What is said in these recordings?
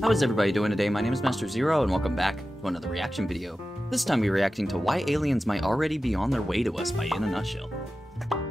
How is everybody doing today? My name is Master Zero, and welcome back to another reaction video. This time we're reacting to why aliens might already be on their way to us by In a Nutshell.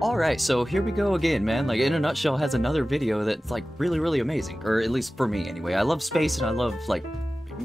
Alright, so here we go again, man. Like, In a Nutshell has another video that's, like, really, really amazing. Or at least for me, anyway. I love space, and I love, like,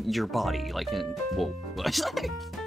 your body. Like, in, whoa.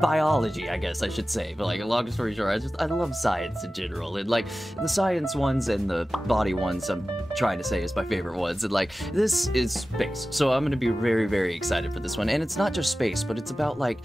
biology, I guess I should say. But like, long story short, I just I love science in general, and like the science ones and the body ones, I'm trying to say is my favorite ones. And like, this is space, so I'm gonna be very very excited for this one. And it's not just space, but it's about like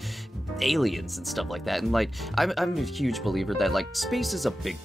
aliens and stuff like that. And like, I'm I'm a huge believer that like space is a big,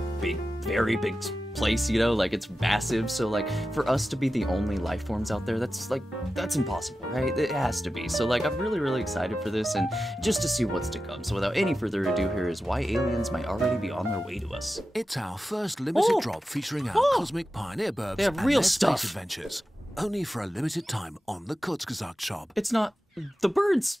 big, very big place, you know, like it's massive. So like for us to be the only life forms out there, that's like that's impossible, right? It has to be. So like I'm really really excited for this and just to see what's to come. So without any further ado, here is why aliens might already be on their way to us. It's our first limited Oh. drop featuring our Oh. cosmic pioneer burbs They have and real their stuff. space adventures. Only for a limited time on the Kurzgesagt shop. It's not the birds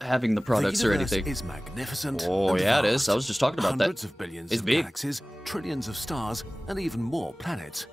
having the products the or anything. is magnificent. Oh, yeah, it is. I was just talking about that. Hundreds of billions It's of big. galaxies, trillions of stars, and even more planets.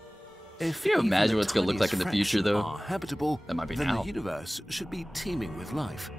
If Can you imagine the what it's gonna look like in the future, though? Are habitable, That might be then now. the universe should be teeming with life.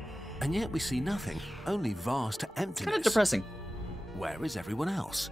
And yet we see nothing, only vast emptiness. Kind of depressing. Where is everyone else?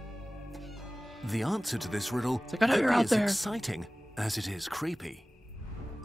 The answer to this riddle like, I know you're out there. exciting as it is creepy.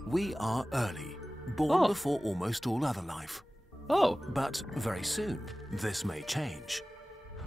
We are early, born Oh. before almost all other life. Oh, But very soon, this may change.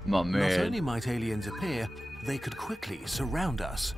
my Not only might aliens appear, they could quickly surround us.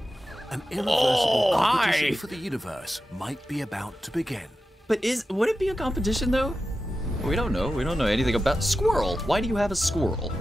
An Oh, irreversible competition hi. for the universe might be about to begin. But is would it be a competition though? We don't know. We don't know anything about squirrel. Why do you have a squirrel?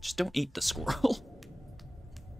Just don't eat the squirrel.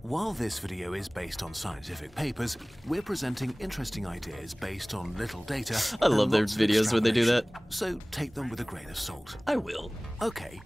While this video is based on scientific papers, we're presenting interesting ideas based on little data. I love their videos when they do that. So take them with a grain of salt. I will. Okay,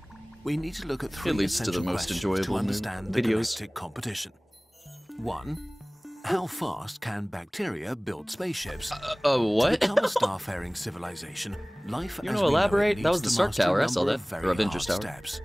we need to look at three leads to the essential most enjoyable to understand the videos. galactic competition. One, how fast can bacteria build spaceships? Uh, uh what? To become a starfaring civilization, life You as wanna we know it elaborate? That was the Stark Tower, I saw that. Or Avengers Tower. Steps.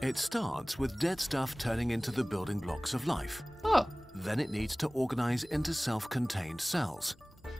It starts with dead stuff turning into the building blocks of life. oh, Then it needs to organize into self-contained cells.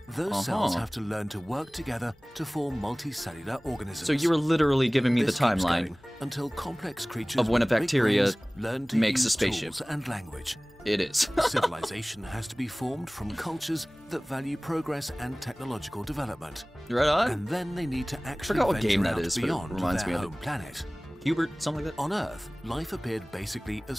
Those Uh-huh. cells have to learn to work together to form multicellular organisms. so you were literally giving me the This keeps timeline. until complex creatures of when a bacteria brains learn to makes a spaceship. and language. It is. Civilization has to be formed from cultures that value progress and technological development. right on. And then they need to actually Forgot what venture game that but it beyond reminds their me of it. home planet. Hubert, something like that. On Earth, life appeared basically as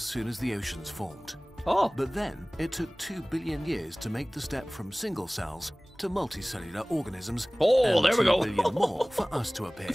soon as the oceans formed. Oh, But then it took 2 billion years to make the step from single cells to multicellular organisms. Oh, there we 2 go. billion more for us to appear.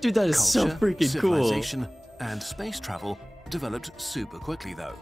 dude, that is so Culture, freaking cool. civilization, and space travel developed super quickly though.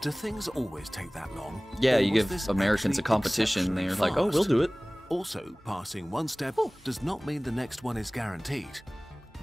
Do things always take that long? Yeah, you give Americans a competition, and they're exceptionally like, "Oh, we'll do it." Also, passing one step oh. does not mean the next one is guaranteed.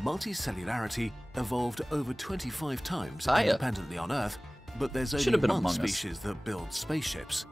Multicellularity evolved over 25 times Hiya. independently on Earth, but there's only been one Among Us. species that builds spaceships.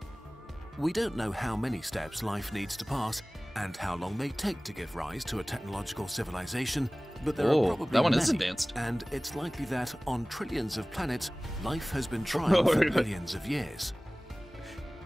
We don't know how many steps life needs to pass and how long they take to give rise to a technological civilization, but there Oh, are probably that one is many, advanced. And it's likely that on trillions of planets, life has been trying Oh, for billions of years.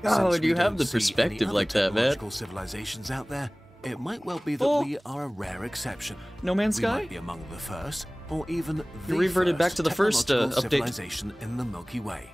Oh, Since do you have the perspective like that, man? technological civilizations out there, it might well be that Oh. we are a rare exception. No Man's we Sky? might be among the first, or even the you reverted back to the first, uh, update. civilization in the Milky Way.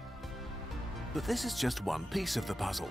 But this is just one piece of the puzzle.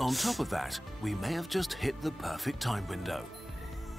On top of that, we may have just hit the perfect time window.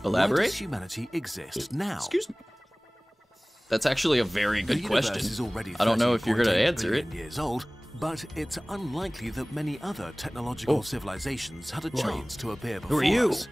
Why Elaborate. does humanity exist now? Excuse me. That's actually a very good question. is already I don't know if you're going to answer it. Years old, but it's unlikely that many other technological Oh. civilizations had a Whoa. chance to appear before Who are you? us.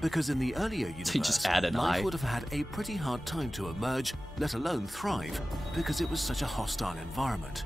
Because in the earlier universe, just add an life eye. would have had a pretty hard time to emerge, let alone thrive, because it was such a hostile environment.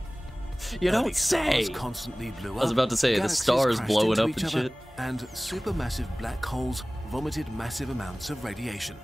You Early don't say. constantly blew I was about to say, the stars blowing up and other, shit. And supermassive black holes vomited massive amounts of radiation,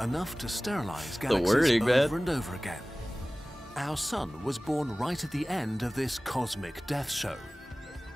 enough to sterilize galaxies wording, over man. and over again. Our sun was born right at the end of this cosmic death show.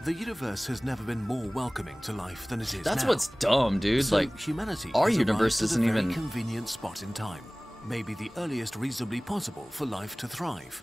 The universe has never been more welcoming to life than it is That's now. what's dumb, dude. So like, humanity our universe isn't a very even- convenient spot in time, maybe the earliest reasonably possible for life to thrive.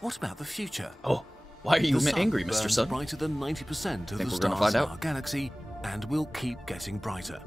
What about the future? oh, why are you angry, Mr. Sun? brighter than 90% of Think the stars find in out? our galaxy, and will keep getting brighter.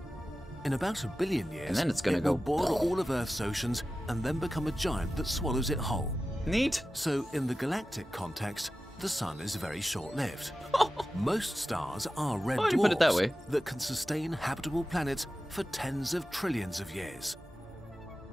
In about a billion years, and then it's gonna it go will boil all of Earth's oceans and then become a giant that swallows it whole. Neat. So, in the galactic context, the sun is very short-lived. Most stars are red Why dwarfs that way? that can sustain habitable planets for tens of trillions of years.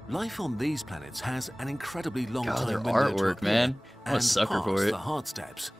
Life on these planets has an incredibly long God, time window to artwork, appear man. I'm a and sucker for it. the hard steps.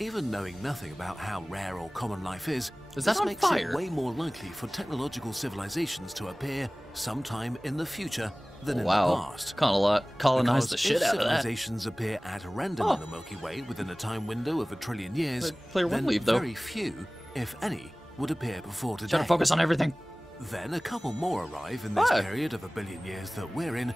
Even knowing nothing about how rare or common life is, Is that this makes fire? it way more likely for technological civilizations to appear sometime in the future than in the Wow. past. Kind of lot. Colonize Because the shit out of that. civilizations appear at random Oh. in the Milky Way within a time window of a trillion years, player then leave, though. very few, if any, would appear before today. Try to focus on everything. Then a couple more arrive in this Oh. period of a billion years that we're in.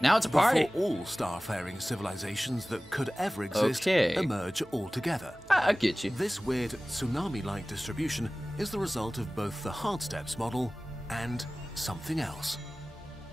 Now it's a party. Before all starfaring civilizations that could ever exist Okay. emerge altogether. I, I get you. This weird tsunami-like distribution is the result of both the hard steps model and something else.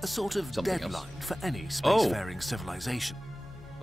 A sort of Something else. deadline for any Oh. spacefaring civilization.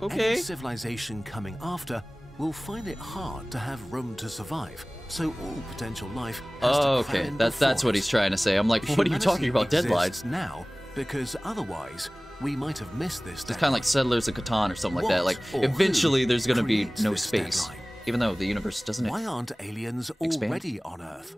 Okay. Any civilization coming after will find it hard to have room to survive, so all potential life has Oh, to okay. That's that's what he's trying to say. I'm like, what are you talking about? Deadlines? now because otherwise we might have missed this. It's kind of like Settlers of Catan or something like that. Like, eventually there's gonna be no space, deadline? even though the universe doesn't. Why aren't aliens Expand? already on Earth?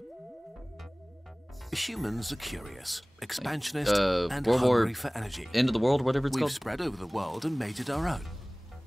Humans are curious, expansionist, uh, and World War- hungry for energy. End of the world, whatever it's We've called. spread over the world and made it our own.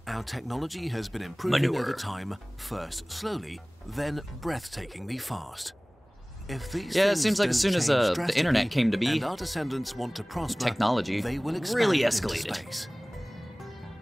Our technology has been improving over time, first slowly, then breathtakingly fast. If these Yeah, it seems like as soon as, uh, the internet came to be, our descendants want to prosper, technology they will really escalated. space.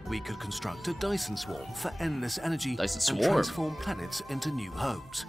We could construct a Dyson swarm for endless energy and transform planets into new homes.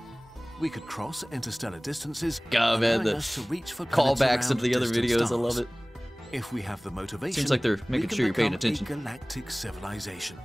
We could cross interstellar distances, God, man, the us to reach for Callbacks around the other videos, I stars. love it. If we have the motivation, Seems like they're making sure you're paying attention. Galactic civilization.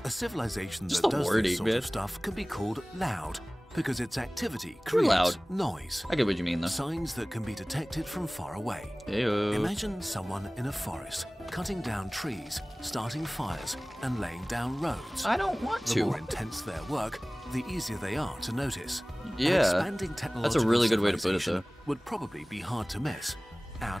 A civilization Just that the does wording, this sort man. of stuff can be called loud because its activity creates loud. noise. I get what you mean, though. Signs that can be detected from far away. Ew. Imagine someone in a forest cutting down trees, starting fires, and laying down roads. I don't want The to. more intense their work, the easier they are to notice. Yeah, that's a really good way to put it, though. Would probably be hard to miss. Our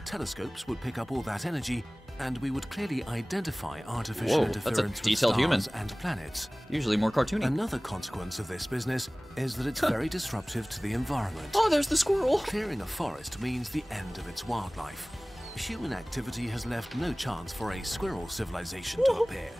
telescopes would pick up all that energy, and we would clearly identify artificial Whoa, interference with human. stars and planets. Usually more cartoony. Another consequence of this business is that it's very disruptive to the environment. Oh, there's the squirrel. Clearing a forest means the end of its wildlife. Human activity has left no chance for a squirrel civilization to appear.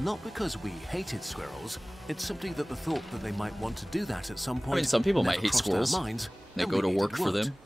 Not because we hated squirrels, it's simply that the thought that they might want to do that at some point. I mean, some people might hate squirrels. Minds, They go to work for them.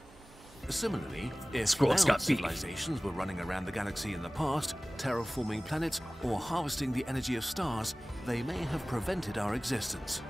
Similarly, if now got civilizations were running around the galaxy in the past, terraforming planets, or harvesting the energy of stars, they may have prevented our existence.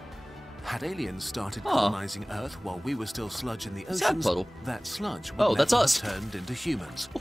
Had aliens started Huh. colonizing Earth while we were still sludge in the oceans, puddle. that sludge would Oh, that's have us. turned into humans.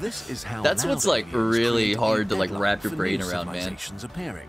This is how That's what's, the like, really hard to, like, wrap your brain around, man. appearing.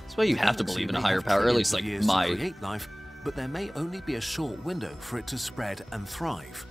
That's why you have to believe in a higher power, at least like my. life, but there may only be a short window for it to spread and thrive.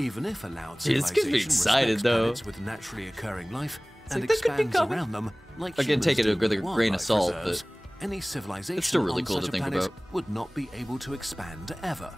Even if allowed Yeah, this gets civilization excited, though. with naturally occurring life and like, they could be expands around them, like Again, take it with a grain of salt, reserves, any civilization still really cool to such a think planet about. would not be able to expand ever,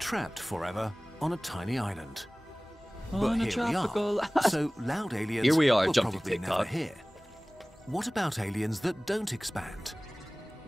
trapped forever on a tiny island. But On a here tropical we are. so loud aliens Here we are, jumping probably never here. What about aliens that don't expand?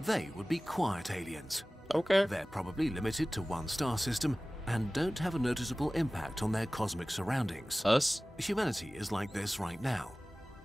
They would be quiet aliens. Okay. They're probably limited to one star system and don't have a noticeable impact on their cosmic surroundings. Us? Humanity is like this right now.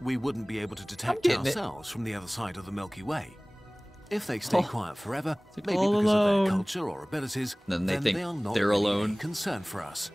We wouldn't be able to detect getting it. ourselves from the other side of the Milky Way. If they stay Oh. quiet forever, Like maybe because alone. of their culture or abilities, Then they think they are not they're really alone. concern for us.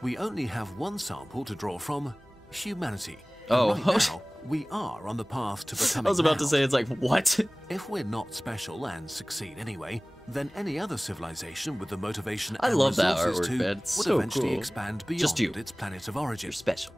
We only have one sample to draw from: humanity. And Oh. right now, we are on the path to becoming. I was about to loud. say it's like what? If we're not special and succeed anyway, then any other civilization with the motivation I and love that resources artwork, to man. It's would so eventually cool. expand beyond Just you. its planet of origin. You're special.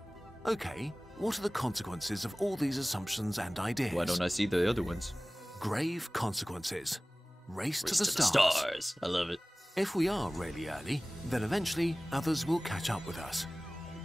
Okay, what are the consequences of all these assumptions and ideas? Why don't I see the other ones? Grave consequences. Race, to, the, to stars. the stars. I love it. If we are really early, then eventually others will catch up with us.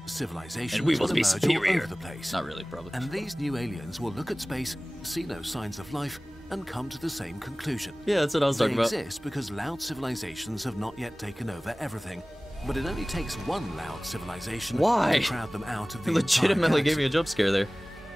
Civilizations And we will be emerge all superior. over the place. Not really, probably. And these new aliens will look at space, see no signs of life, and come to the same conclusion. yeah, that's what I was They talking about. They exist because loud civilizations have not yet taken over everything but it only takes one loud civilization Why? to crowd them out of the legitimately gave me a jump scare there.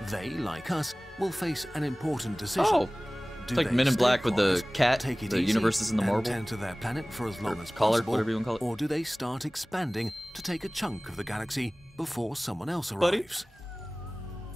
They, like us, will face an important decision. Oh, Do like Men in Black with the cat, take it the easy, universes in the marble? tend to their planet for as long Or as collar, possible, whatever you wanna call it. or do they start expanding to take a chunk of the galaxy before someone else Buddy?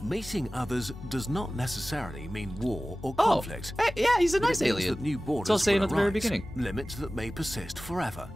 Meeting others does not necessarily mean war or Oh, conflict. hey, yeah, he's a nice alien. That new borders So I was saying at the very beginning. Limits that may persist forever.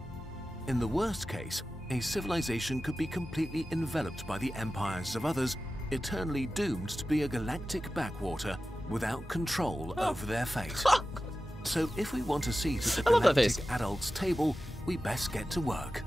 In the worst case, a civilization could be completely enveloped by the empires of others, eternally doomed to be a galactic backwater without control oh. over their fate. so if we want a seat at the I love that face. galactic adults table, we best get to work.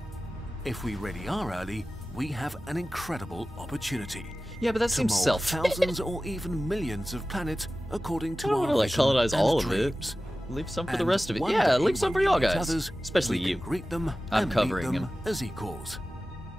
If we really are early, we have an incredible opportunity. Yeah, but that to seems mold self. thousands or even millions of planets according to I don't our want to like colonize and all of dreams. it. Leave some for the rest of it. Yeah, leave some for when y'all guys, others, especially you. Greet them I'm and covering them him. as equals.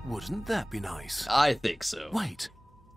Wouldn't that be nice? I think so. Wait,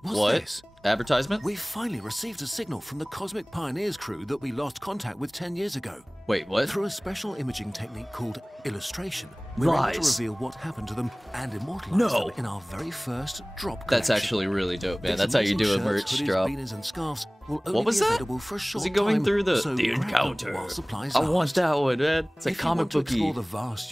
what's what? this? Advertisement? We finally received a signal from the Cosmic Pioneers crew that we lost contact with 10 years ago. Wait, what? Through a special imaging technique called illustration, we were able to reveal what happened to them and immortalize No. them in our very first drop Collection. That's actually really dope, man. These That's how you do a merch hoodies, drop. beanies, and scarves will only was that? available for a short Was he going time, through the so the encounter? I want that one, man. It's a if you want to explore the vast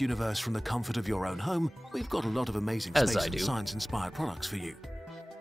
universe from the comfort of your own home, we've got a lot of amazing As space I and science-inspired products for you.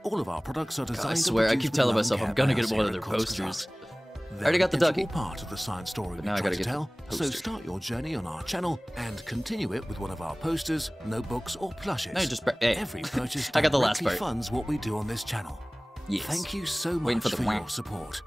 All of our products are designed. I and swear, I keep telling myself I'm gonna get one of their posters. They're already got the ducky. part of the science story But we now I gotta to tell. So start your journey on our channel and continue it with one of our posters, notebooks, or plushes. No, just hey. Every purchase I got the last part. funds what we do on this channel. Yes. Thank you so much for for, your support.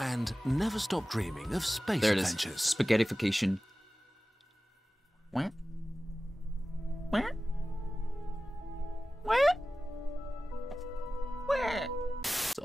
And never stop dreaming of space There it is. adventures. Spaghettification. What? What? What?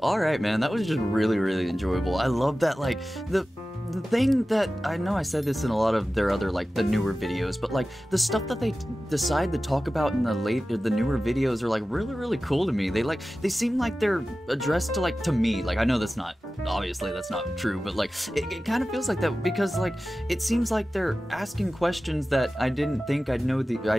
All right, man. That was just really, really enjoyable. I love that. Like the the thing that I know I said this in a lot of their other like the newer videos, but like the stuff that they decide to talk about in the late the newer videos are like really, really cool to me. They like they seem like they're addressed to like to me. Like I know that's not obviously that's not true, but like it, it kind of feels like that because like it seems like they're asking questions that I didn't think I'd know the I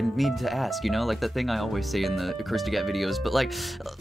need to ask. You know, like the thing I always say in the Kurzgesagt videos. But like,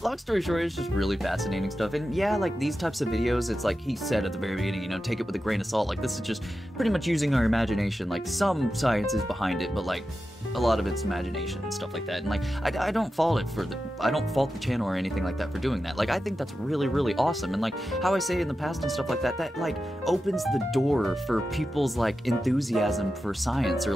long story short, it's just really fascinating stuff. And yeah, like these types of videos, it's like he said at the very beginning, you know, take it with a grain of salt. Like this is just pretty much using our imagination. Like some science is behind it, but like a lot of it's imagination and stuff like that. And like I, I don't fault it for the I don't fault the channel or anything like that for doing that. Like I think that's really really awesome. And like how I say in the past and stuff like that, that like opens the door for people's like enthusiasm for science or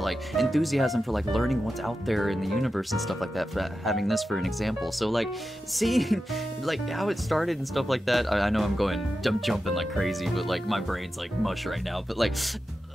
like enthusiasm for like learning what's out there in the universe and stuff like that. For having this for an example. So like seeing like how it started and stuff like that. I, I know I'm going I'm jumping like crazy, but like my brain's like mush right now. But like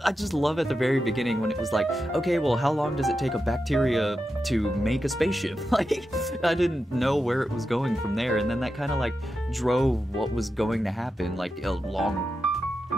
I just love at the very beginning when it was like, okay, well, how long does it take a bacteria to make a spaceship? Like, I didn't know where it was going from there, and then that kind of like drove what was going to happen, like along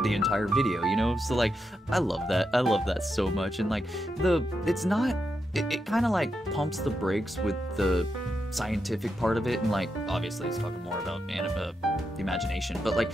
the entire video, you know? So like, I love that. I love that so much, and like the, it's not, it, it kind of like pumps the brakes with the scientific part of it, and like obviously it's talking more about anim- uh, the imagination, but like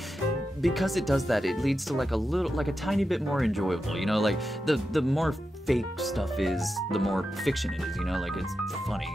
because it does that, it leads to like a little, like a tiny bit more enjoyable. You know, like the the more fake stuff is, the more fiction it is. You know, like it's funny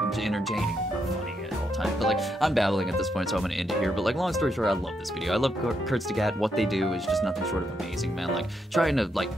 and entertaining, funny at all times. But like I'm babbling at this point, so I'm gonna end it here. But like long story short, I love this video. I love Kur- Kurtz to. What they do is just nothing short of amazing, man. Like trying to like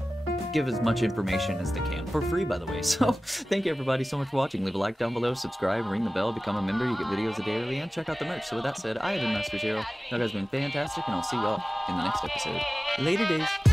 give as much information as they can for free by the way. So thank you everybody so much for watching. Leave a like down below subscribe ring the bell become a member. You get videos a day early and check out the merch. So with that said i have been master zero. Guys have been fantastic and i'll see you all in the next episode. Later days